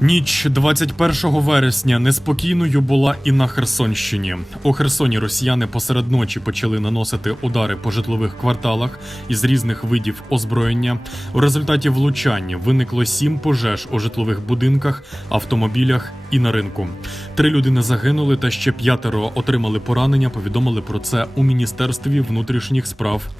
Ніч 21 вересня неспокійною була і на Херсонщині. У Херсоні росіяни посеред ночі почали наносити удари по житлових кварталах із різних видів озброєння. У результаті влучань виникло сім пожеж у житлових будинках, автомобілях і на ринку. Три людини загинули, та ще п'ятеро отримали поранення. Повідомили про це у міністерстві внутрішніх справ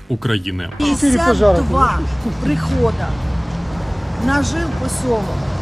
України. 52 прихода на жил поселок.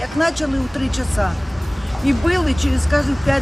Як почали у 3 часа. І били через кажуть 5-10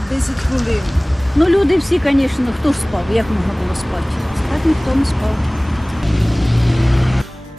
хвилин. Ну, люди всі, звісно, хто ж спав? Як можна було спати? Спати ніхто не спав.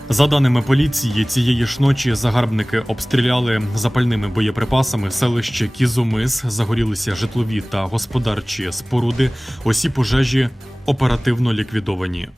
За даними поліції, цієї ж ночі загарбники обстріляли запальними боєприпасами селище Кізомис, загорілися житлові та господарчі споруди. Усі пожежі оперативно ліквідовані.